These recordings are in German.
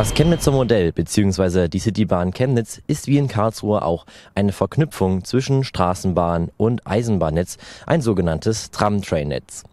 Das Chemnitzer Modell bzw. die Citybahn Chemnitz ist wie in Karlsruhe auch eine Verknüpfung zwischen Straßenbahn und Eisenbahnnetz, ein sogenanntes Tramtrain-Netz.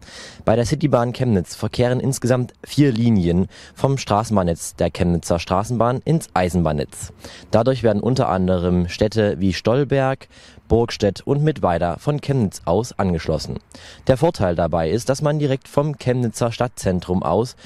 Bei der Citybahn Chemnitz verkehren insgesamt vier Linien vom Straßenbahnnetz der Chemnitzer Straßenbahn ins Eisenbahnnetz. Dadurch werden unter anderem Städte wie Stolberg, Burgstedt und Mittweida von Chemnitz aus angeschlossen. Der Vorteil dabei ist, dass man direkt vom Chemnitzer Stadtzentrum aus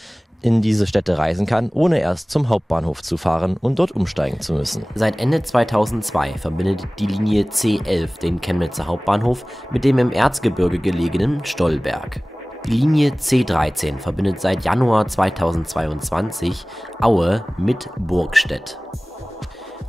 in diese Städte reisen kann, ohne erst zum Hauptbahnhof zu fahren und dort umsteigen zu müssen. Seit Ende 2002 verbindet die Linie C11 den Chemnitzer Hauptbahnhof mit dem im Erzgebirge gelegenen Stollberg. Die Linie C13 verbindet seit Januar 2022 Aue mit Burgstedt.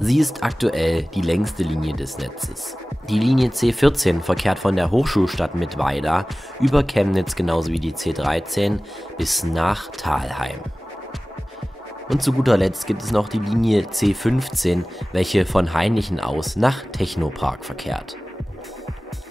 Sie ist aktuell die längste Linie des Netzes. Die Linie C14 verkehrt von der Hochschulstadt Mittweida über Chemnitz genauso wie die C13 bis nach Thalheim. Und zu guter Letzt gibt es noch die Linie C15, welche von Hainichen aus nach Technopark verkehrt.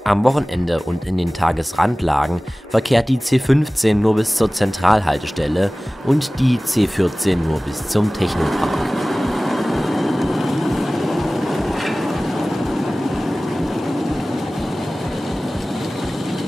Am Wochenende und in den Tagesrandlagen verkehrt die C15 nur bis zur Zentralhaltestelle und die C14 nur bis zum Technopark.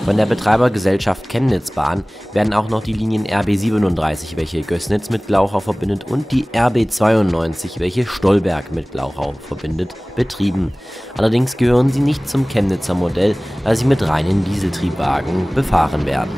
Von der Betreibergesellschaft Chemnitzbahn werden auch noch die Linien RB 37, welche Gößnitz mit Glauchau verbindet, und die RB 92, welche Stolberg mit Glauchau verbindet, betrieben. Allerdings gehören sie nicht zum Chemnitzer Modell, da sie mit reinen Dieseltriebwagen befahren werden.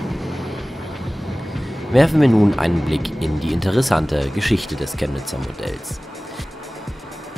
Werfen wir nun einen Blick in die interessante Geschichte des Chemnitzer Modells.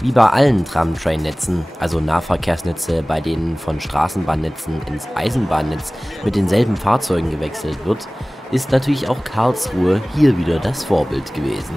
Wie bei allen Tram-Train-Netzen, also Nahverkehrsnetze, bei denen von Straßenbahnnetzen ins Eisenbahnnetz mit denselben Fahrzeugen gewechselt wird, ist natürlich auch Karlsruhe hier wieder das Vorbild gewesen.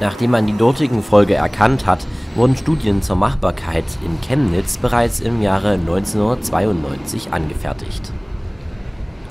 Nachdem man die dortigen Folge erkannt hat, wurden Studien zur Machbarkeit in Chemnitz bereits im Jahre 1992 angefertigt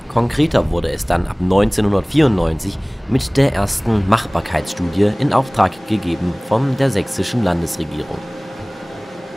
Konkreter wurde es dann ab 1994 mit der ersten Machbarkeitsstudie in Auftrag gegeben von der sächsischen Landesregierung.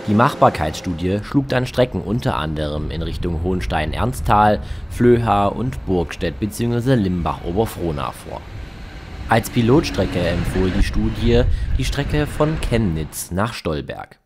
Die Machbarkeitsstudie schlug dann Strecken unter anderem in Richtung Hohenstein-Ernsthal, Flöha und Burgstedt bzw. Limbach-Oberfrohna vor. Als Pilotstrecke empfohl die Studie die Strecke von Chemnitz nach Stolberg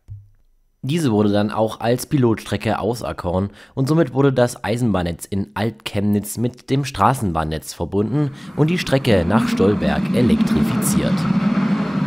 diese wurde dann auch als Pilotstrecke auserkoren und somit wurde das Eisenbahnnetz in Alt-Chemnitz mit dem Straßenbahnnetz verbunden und die Strecke nach Stolberg elektrifiziert.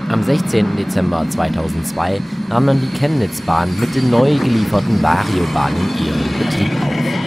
Am 16. Dezember 2002 nahm dann die Chemnitzbahn mit den neu gelieferten Variobahnen ihren Betrieb auf.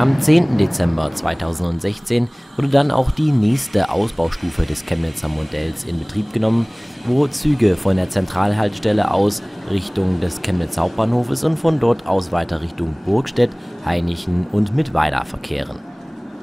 Am 10. Dezember 2016 wurde dann auch die nächste Ausbaustufe des Chemnitzer Modells in Betrieb genommen, wo Züge von der Zentralhaltestelle aus Richtung des Chemnitzer Hauptbahnhofes und von dort aus weiter Richtung Burgstedt, Hainichen und Mittweida verkehren.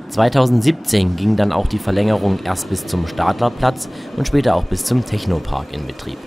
2017 ging dann auch die Verlängerung erst bis zum Stadlerplatz und später auch bis zum Technopark in Betrieb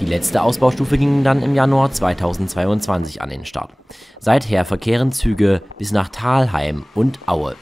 die letzte Ausbaustufe ging dann im Januar 2022 an den Start. Seither verkehren Züge bis nach Thalheim und Aue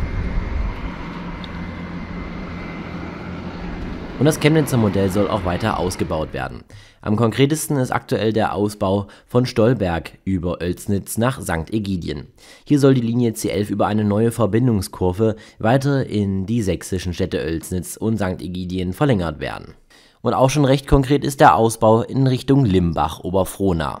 Und das Chemnitzer Modell soll auch weiter ausgebaut werden. Am konkretesten ist aktuell der Ausbau von Stolberg über Oelsnitz nach St. Egidien. Hier soll die Linie C11 über eine neue Verbindungskurve weiter in die sächsischen Städte Oelsnitz und St. Egidien verlängert werden. Und auch schon recht konkret ist der Ausbau in Richtung Limbach-Oberfrohna.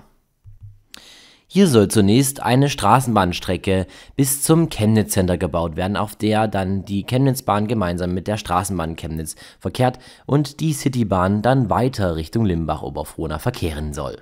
Hier soll zunächst eine Straßenbahnstrecke bis zum Chemnitz Center gebaut werden, auf der dann die Chemnitzbahn gemeinsam mit der Straßenbahn Chemnitz verkehrt und die Citybahn dann weiter Richtung Limbach-Oberfrohna verkehren soll.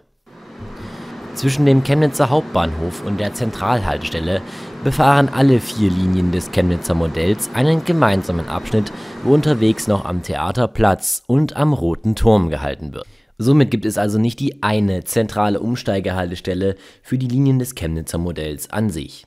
Zwischen dem Chemnitzer Hauptbahnhof und der Zentralhaltestelle befahren alle vier Linien des Chemnitzer Modells einen gemeinsamen Abschnitt, wo unterwegs noch am Theaterplatz und am Roten Turm gehalten wird Somit gibt es also nicht die eine zentrale Umsteigehaltestelle für die Linien des Chemnitzer Modells an sich.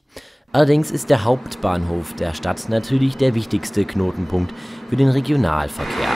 Allerdings ist der Hauptbahnhof der Stadt natürlich der wichtigste Knotenpunkt für den Regionalverkehr.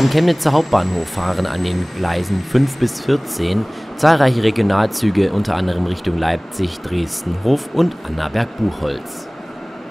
Am Chemnitzer Hauptbahnhof fahren an den Gleisen 5 bis 14 zahlreiche Regionalzüge unter anderem Richtung Leipzig, Dresden, Hof und Annaberg-Buchholz.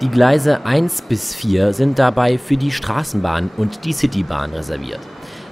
Die Gleise 1 bis 4 sind dabei für die Straßenbahn und die Citybahn reserviert.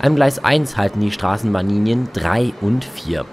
Am Gleis 1 halten die Straßenbahnlinien 3 und 4.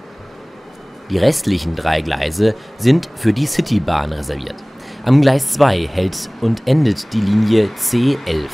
Die restlichen drei Gleise sind für die Citybahn reserviert. Am Gleis 2 hält und endet die Linie C11.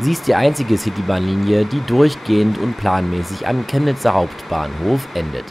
Sie ist die einzige Citybahnlinie, die durchgehend und planmäßig am Chemnitzer Hauptbahnhof endet.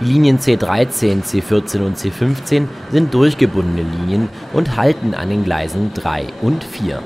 Die Linien C13, C14 und C15 sind durchgebundene Linien und halten an den Gleisen 3 und 4.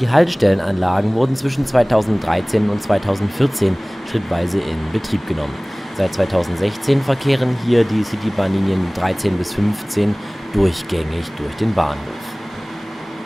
Die Haltestellenanlagen wurden zwischen 2013 und 2014 schrittweise in Betrieb genommen. Seit 2016 verkehren hier die Citybahnlinien 13 bis 15 durchgängig durch den Bahnhof.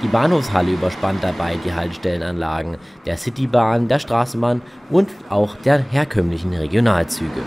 Die Bahnhofshalle überspannt dabei die Haltestellenanlagen der Citybahn, der Straßenbahn und auch der herkömmlichen Regionalzüge.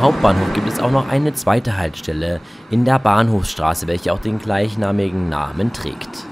Hauptbahnhof gibt es auch noch eine zweite Haltestelle in der Bahnhofsstraße, welche auch den gleichnamigen Namen trägt.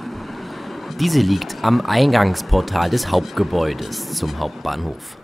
Diese liegt am Eingangsportal des Hauptgebäudes zum Hauptbahnhof.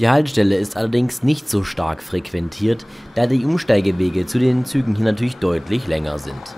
Die Haltestelle ist allerdings nicht so stark frequentiert, da die Umsteigewege zu den Zügen hier natürlich deutlich länger sind.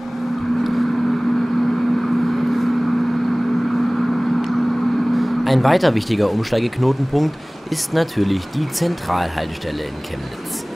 Ein weiter wichtiger Umsteigeknotenpunkt ist natürlich die Zentralhaltestelle in Chemnitz.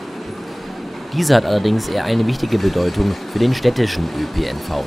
Diese hat allerdings eher eine wichtige Bedeutung für den städtischen ÖPNV.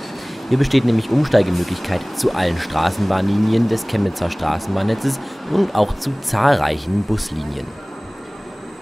Hier besteht nämlich Umsteigemöglichkeit zu allen Straßenbahnlinien des Chemnitzer Straßenbahnnetzes und auch zu zahlreichen Buslinien.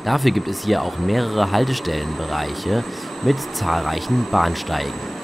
Dafür gibt es hier auch mehrere Haltestellenbereiche mit zahlreichen Bahnsteigen.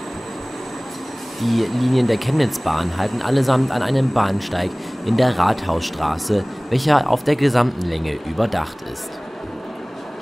Die Linien der Chemnitzbahn halten allesamt an einem Bahnsteig in der Rathausstraße, welcher auf der gesamten Länge überdacht ist.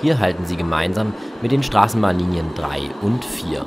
Hier halten sie gemeinsam mit den Straßenbahnlinien 3 und 4.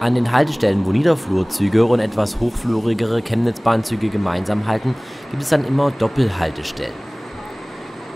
An den Haltestellen, wo Niederflurzüge und etwas hochflurigere Chemnitzbahnzüge gemeinsam halten, gibt es dann immer Doppelhaltestellen.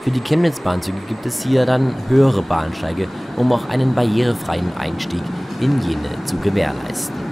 Für die Chemnitzbahnzüge gibt es hier dann höhere Bahnsteige, um auch einen barrierefreien Einstieg in jene zu gewährleisten.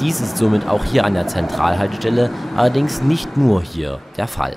Dies ist somit auch hier an der Zentralhaltestelle, allerdings nicht nur hier der Fall.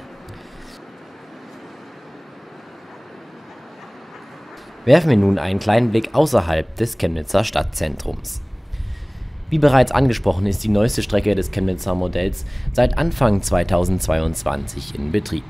Werfen wir nun einen kleinen Blick außerhalb des Chemnitzer Stadtzentrums. Wie bereits angesprochen ist die neueste Strecke des Chemnitzer Modells seit Anfang 2022 in Betrieb.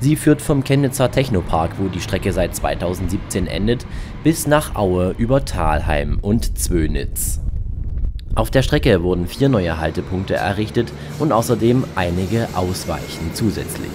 Sie führt vom Chemnitzer Technopark, wo die Strecke seit 2017 endet, bis nach Aue über Thalheim und Zwönitz. Auf der Strecke wurden vier neue Haltepunkte errichtet und außerdem einige Ausweichen zusätzlich.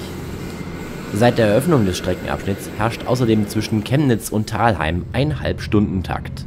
Seit der Eröffnung des Streckenabschnitts herrscht außerdem zwischen Chemnitz und Thalheim ein Halbstundentakt.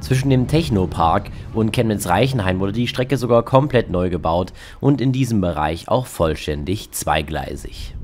Zwischen dem Technopark und Chemnitz-Reichenheim wurde die Strecke sogar komplett neu gebaut und in diesem Bereich auch vollständig zweigleisig.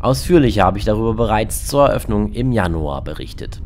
Ausführlicher habe ich darüber bereits zur Eröffnung im Januar berichtet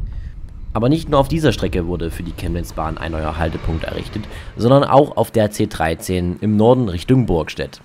aber nicht nur auf dieser Strecke wurde für die Chemnitzbahn ein neuer Haltepunkt errichtet, sondern auch auf der C13 im Norden Richtung Burgstedt.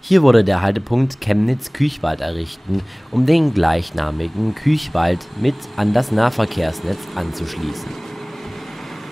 Hier wurde der Haltepunkt Chemnitz-Küchwald errichten, um den gleichnamigen Küchwald mit an das Nahverkehrsnetz anzuschließen.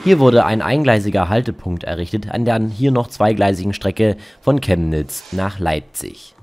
Hier wurde ein eingleisiger Haltepunkt errichtet an der hier noch zweigleisigen Strecke von Chemnitz nach Leipzig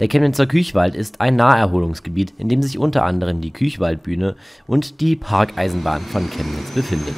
der Chemnitzer Küchwald ist ein Naherholungsgebiet, in dem sich unter anderem die Küchwaldbühne und die Parkeisenbahn von Chemnitz befindet.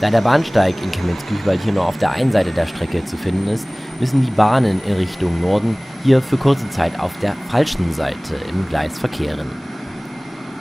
Da der Bahnsteig in Chemnitz-Küchwald hier nur auf der einen Seite der Strecke zu finden ist, müssen die Bahnen in Richtung Norden hier für kurze Zeit auf der falschen Seite im Gleis verkehren.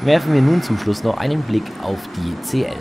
Werfen wir nun zum Schluss noch einen Blick auf die C11.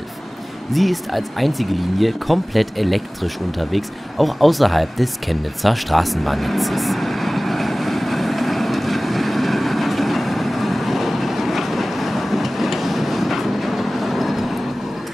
Sie ist als einzige Linie komplett elektrisch unterwegs, auch außerhalb des Chemnitzer Straßenbahnnetzes.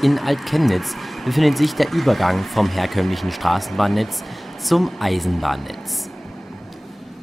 In Altchemnitz befindet sich der Übergang vom herkömmlichen Straßenbahnnetz zum Eisenbahnnetz.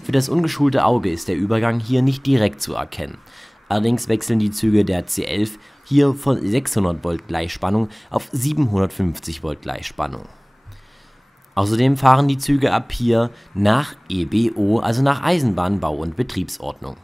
Für das ungeschulte Auge ist der Übergang hier nicht direkt zu erkennen. Allerdings wechseln die Züge der C11 hier von 600 Volt Gleichspannung auf 750 Volt Gleichspannung. Außerdem fahren die Züge ab hier nach EBO, also nach Eisenbahnbau und Betriebsordnung.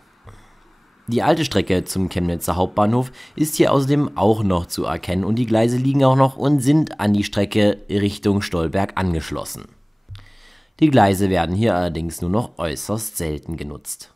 Die alte Strecke zum Chemnitzer Hauptbahnhof ist hier außerdem auch noch zu erkennen und die Gleise liegen auch noch und sind an die Strecke Richtung Stolberg angeschlossen. Die Gleise werden hier allerdings nur noch äußerst selten genutzt.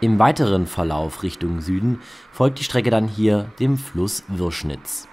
Im weiteren Verlauf Richtung Süden folgt die Strecke dann hier dem Fluss Wirschnitz.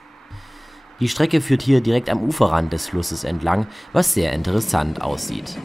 Die Strecke führt hier direkt am Uferrand des Flusses entlang, was sehr interessant aussieht.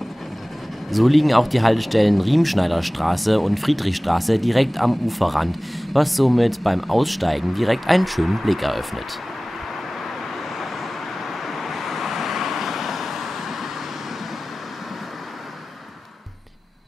So liegen auch die Haltestellen Riemschneiderstraße und Friedrichstraße direkt am Uferrand, was somit beim Aussteigen direkt einen schönen Blick eröffnet.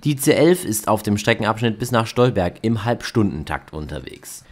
Die C11 ist auf dem Streckenabschnitt bis nach Stolberg im Halbstundentakt unterwegs.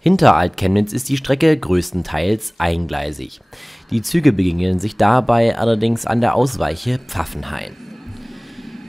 Hinter Alt-Chemnitz ist die Strecke größtenteils eingleisig. Die Züge begegnen sich dabei allerdings an der Ausweiche Pfaffenhain.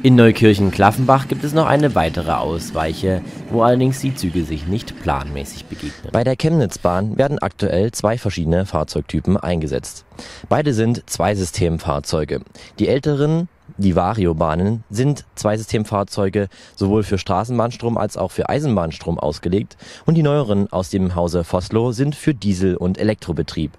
In Neukirchen-Klaffenbach gibt es noch eine weitere Ausweiche, wo allerdings die Züge sich nicht planmäßig begegnen. Bei der Chemnitzbahn werden aktuell zwei verschiedene Fahrzeugtypen eingesetzt. Beide sind Zweisystemfahrzeuge. Die älteren die Variobahnen sind Zweisystemfahrzeuge sowohl für Straßenbahnstrom als auch für Eisenbahnstrom ausgelegt und die neueren aus dem Hause Vossloh sind für Diesel und Elektrobetrieb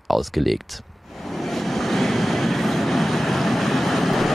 ausgelegt.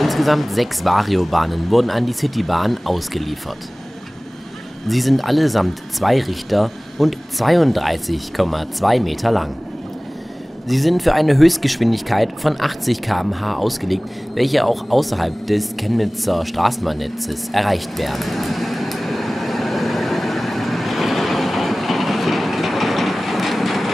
Insgesamt sechs Variobahnen wurden an die Citybahn ausgeliefert. Sie sind allesamt Zweirichter und 32,2 Meter lang. Sie sind für eine Höchstgeschwindigkeit von 80 km/h ausgelegt, welche auch außerhalb des Chemnitzer Straßenbahnnetzes erreicht werden.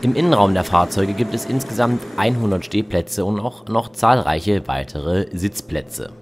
Im Innenraum der Fahrzeuge gibt es insgesamt 100 Stehplätze und auch noch zahlreiche weitere Sitzplätze.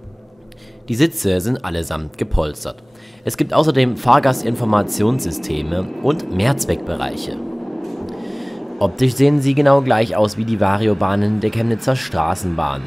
Die Sitze sind allesamt gepolstert. Es gibt außerdem Fahrgastinformationssysteme und Mehrzweckbereiche. Optisch sehen sie genau gleich aus wie die Variobahnen der Chemnitzer Straßenbahn.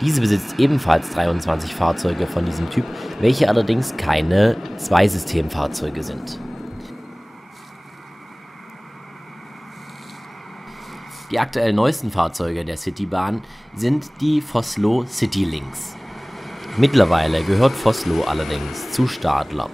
Diese besitzt ebenfalls 23 Fahrzeuge von diesem Typ, welche allerdings keine Zweisystemfahrzeuge sind. Die aktuell neuesten Fahrzeuge der Citybahn sind die Vossloh Citylinks. Mittlerweile gehört Vossloh allerdings zu Stadler.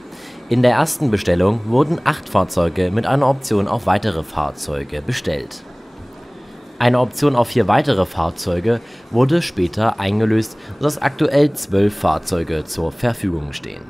In der ersten Bestellung wurden acht Fahrzeuge mit einer Option auf weitere Fahrzeuge bestellt. Eine Option auf vier weitere Fahrzeuge wurde später eingelöst, sodass aktuell zwölf Fahrzeuge zur Verfügung stehen.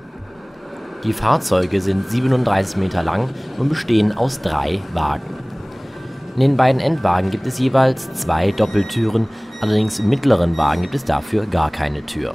Die Fahrzeuge sind 37 Meter lang und bestehen aus drei Wagen. In den beiden Endwagen gibt es jeweils zwei Doppeltüren, allerdings im mittleren Wagen gibt es dafür gar keine Tür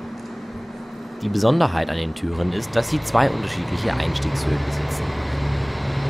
die Besonderheit an den Türen ist, dass sie zwei unterschiedliche Einstiegshöhen besitzen.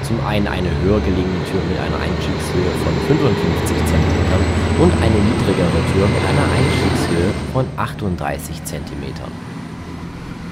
Zum einen eine höher gelegene Tür mit einer Einstiegshöhe von 55 cm und eine niedrigere Tür mit einer Einstiegshöhe von 38 cm.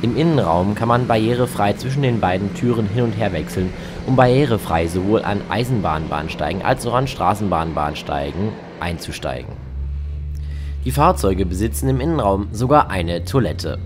Im Innenraum kann man barrierefrei zwischen den beiden Türen hin und her wechseln, um barrierefrei sowohl an Eisenbahnbahnsteigen als auch an Straßenbahnbahnsteigen einzusteigen. Die Fahrzeuge besitzen im Innenraum sogar eine Toilette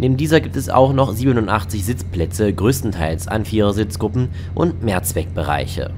Neben dieser gibt es auch noch 87 Sitzplätze, größtenteils an Vierersitzgruppen und Mehrzweckbereiche.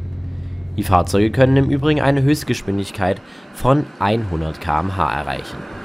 Die Fahrzeuge können im Übrigen eine Höchstgeschwindigkeit von 100 km/h erreichen.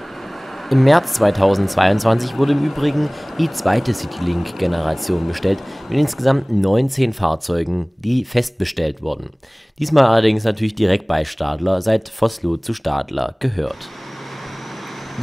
Im März 2022 wurde im Übrigen die zweite Citylink-Generation bestellt mit insgesamt 19 Fahrzeugen, die festbestellt wurden. Diesmal allerdings natürlich direkt bei Stadler, seit Vossloh zu Stadler gehört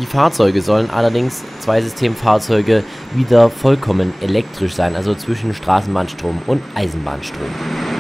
die Fahrzeuge sollen allerdings Zweisystemfahrzeuge wieder vollkommen elektrisch sein, also zwischen Straßenbahnstrom und Eisenbahnstrom.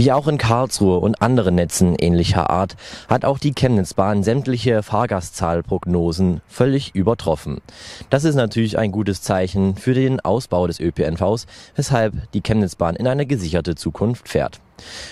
Wie auch in Karlsruhe und anderen Netzen ähnlicher Art hat auch die Chemnitzbahn sämtliche Fahrgastzahlprognosen völlig übertroffen. Das ist natürlich ein gutes Zeichen für den Ausbau des ÖPNVs, weshalb die Chemnitzbahn in eine gesicherte Zukunft fährt.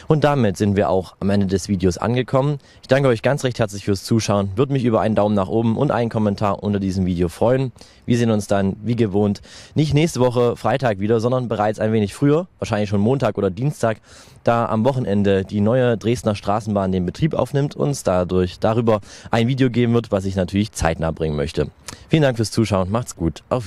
Und damit sind wir auch am Ende des Videos angekommen. Ich danke euch ganz recht herzlich fürs Zuschauen. Würde mich über einen Daumen nach oben und einen Kommentar unter diesem Video freuen. Wir sehen uns dann, wie gewohnt, nicht nächste Woche Freitag wieder, sondern bereits ein wenig früher, wahrscheinlich schon Montag oder Dienstag, da am Wochenende die neue Dresdner Straßenbahn den Betrieb aufnimmt und es dadurch darüber ein Video geben wird, was ich natürlich zeitnah bringen möchte. Vielen Dank fürs Zuschauen, macht's gut, auf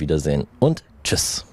Wiedersehen und tschüss.